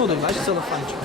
Буду, бачиш, целофанчик.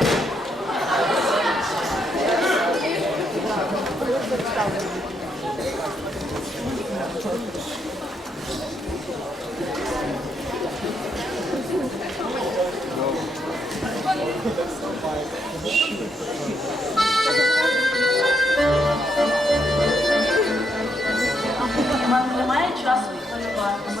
Немає часу хвилюватися.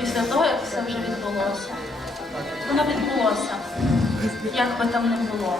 Після того, як все вже відбулося. Воно відбулося, як би там не було.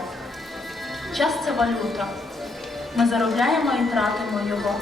Час це валюта. Ми заробляємо і тратимо його.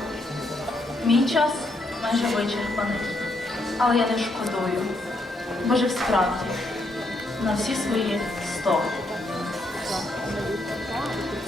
Мій час майже вичерпаний, але я не шкодую. Бо жив справді на всі свої сто.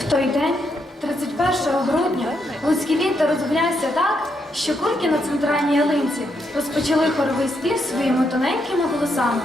В той день, 31 грудня, луцький вітер розгулявся так, що курки на центральній ялинці розпочали хоровий спів своїми тоненькими голосами,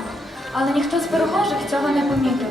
але ніхто з перехожих цього не помітив.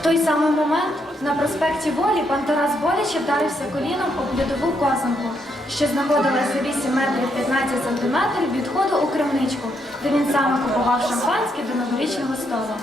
В той самий момент на проспекті Волі пан Тарас боляче вдарився коліном об льодову косанку, що знаходилася за 8 метрів 15 сантиметрів від входу у крамничку, де він саме купував шампанське до новорічного столу.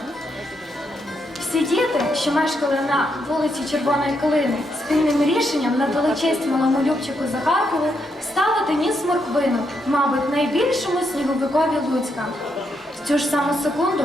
Всі діти, що мешкали на вулиці Червоної Калини, спільним рішенням надали честь малому Любчику Захаркову ставити ніс морквину, мабуть, найбільшому сніговикові Луцька. В цю ж саму секунду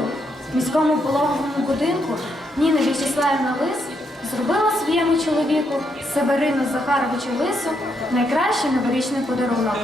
в міському пологовому будинку Ніна В'ячеславівна Лис зробила своєму чоловіку Северину Захаровичу Лису найкращий новорічний подарунок.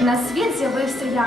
На світ з'явився я,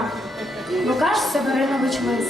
Лукаш Северинович Лис.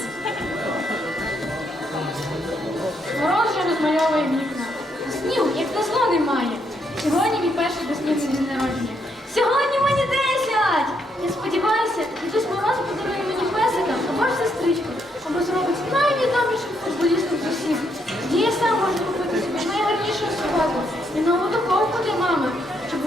Мороз вже розмальовує вікна. Снів, як назло, немає. Сьогодні мій перший дослідний день народження. Сьогодні мені 10! Я сподіваюся, дідусь Мороз подарує мені песика або ж сестричку, або зробить найвідомішим футболістом з усіх. Тоді я сам можу купити собі найгарнішу собаку і нову духовку для мами, щоб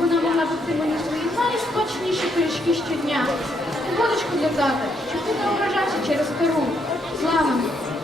могла мені свої найсмачніші пиріжки щодня. Водочку для тата, щоб він не ображався через перу. З.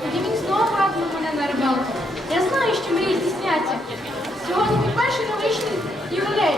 Тоді він знову братиме мене на рибалку. Я знаю, що мрії здійсняться. Сьогодні мій перший новорічний ювілей.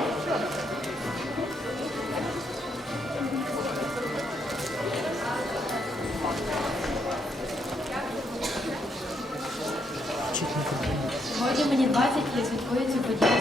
Сьогодні мені 20 і я святкую цю своєю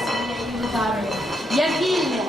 гітарою. Я вільний!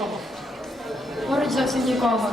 Поруч зовсім нікого.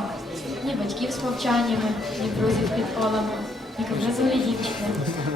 Ні батьків з мовчаннями, ні друзів під колами, ні капризової дівчини.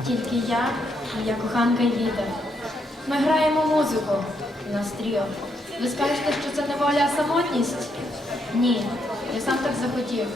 Тільки я, моя коханка і вітер. Ми граємо музику. У нас тріо. Ви скажете, що це не воля, а самотність? Ні, я сам так захотів.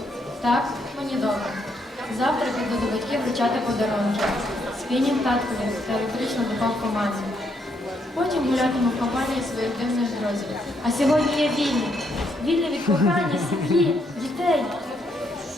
Так, мені добре. Завтра піду до батьків вручати подарунки. Спінінг таткові та електрична духовка мамі. Потім гулятиму в компанії своїх дивних друзів. А сьогодні я вільний. Вільний від кохання, сім'ї, дітей.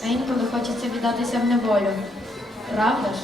А інколи хочеться віддатися в неволю. Правда ж?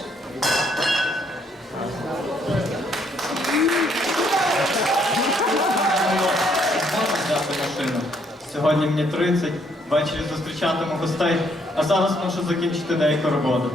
Сьогодні мені 30, ввечері зустрічатиму гостей, а зараз мушу закінчити деяку роботу.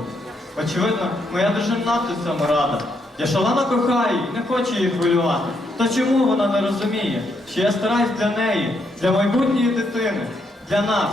Очевидно, моя дружина надто цьому рада. Я шалено кохаю не хочу її хвилювати. То чому вона не розуміє, що я стараюсь для неї, для майбутньої дитини, для нас?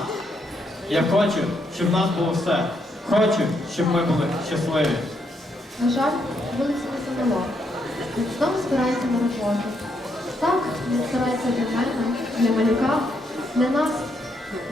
Я хочу, щоб в нас було все. Хочу, щоб ми були щасливі. На жаль, вулиця не замело. Він знову збирається на роботу. Так, він старається для мене, для малюка, для нас.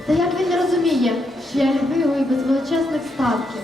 Та як він не розуміє, що я люблю його і без величезних статків.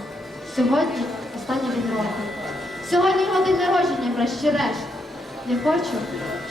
Сьогодні останній день року. Сьогодні його день народження, врешті-решт. Я хочу,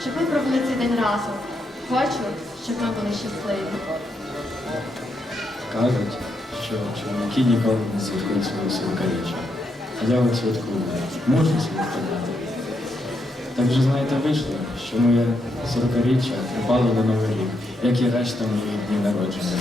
щоб ми провели цей день разом. Хочу, щоб ми були щасливі. Кажуть, що чоловіки ніколи не святкують свого сорокаріччя. А я от святкую, можу святкувати. Так вже знаєте, вийшло, що моє сорокаріччя припало на Новий рік, як і решта моїх днів народження.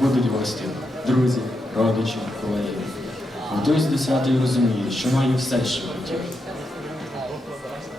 Будуть гості, друзі, родичі, колеги. Свята і розумію, що маю все, що хотів.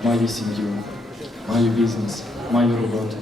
Маю сім'ю, маю бізнес, маю роботу.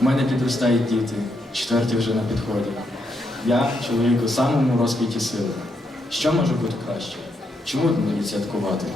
У мене підростають діти, четверті вже на підході. Я чоловік у самому розквіті сили. Що може бути краще? Чому б не відсвяткувати?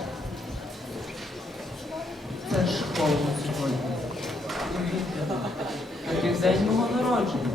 Це ж сьогодні. І день мого народження.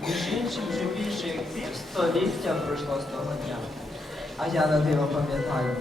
Між іншим вже більше як півстоліття пройшло з того дня. А я на диво пам'ятаю.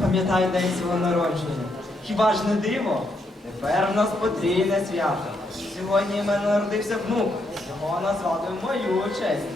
Пам'ятаю день свого народження. Хіба ж не диво? Тепер в нас потрійне свято. Сьогодні в мене народився внук. Його назвали в мою честь.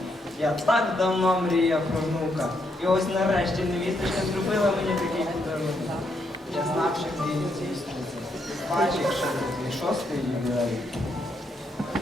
Я так давно мріяв про внука. І ось нарешті невісточка зробила мені такий подарунок. Я знав, що мрії здійснюється. Бач, якщо це твій шостий ювілей.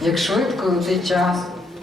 Як швидко летить час,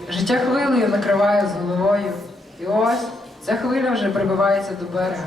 життя хвилею накриває з головою. І ось ця хвиля вже прибивається до берега.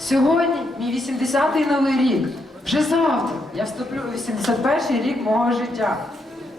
Сьогодні мій 80-й новий рік. Вже завтра я вступлю у 81-й рік мого життя.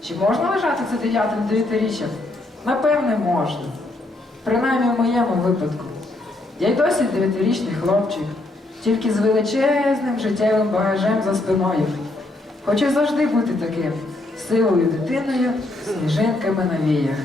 Чи можна вважати це дев'ятим дев'ятиріччям? Напевне, можна. Принаймні в моєму випадку. Я й досі дев'ятирічний хлопчик, тільки з величезним життєвим багажем за спиною. Хочу завжди бути таким силою дитиною, сніжинками на віях.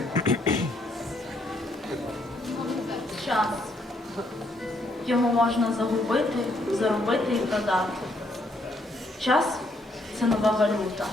Його можна загубити, заробити і продати. Час це нова валюта.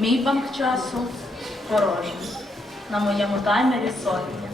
Мій банк часу порожній. На моєму таймері сотня.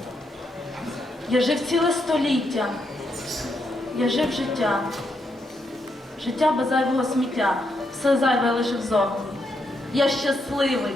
Я жив ціле століття. Я жив життя. Життя без зайвого сміття. Все зайве лишив зовні. Я щасливий.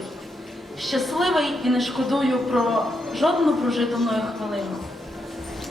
Щасливий і не шкодую про жодну прожиту мною хвилину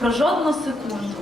про жодну секунду.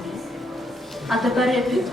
А тепер я піду,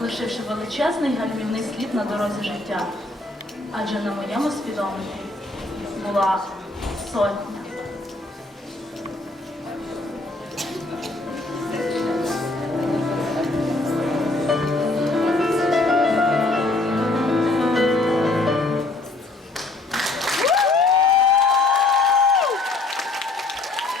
лишивши величезний гальмівний слід на дорозі життя. Адже на моєму свідомленні була сотня.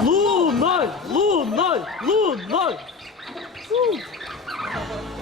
Лунай! Лунай! Лунай!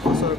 Сорок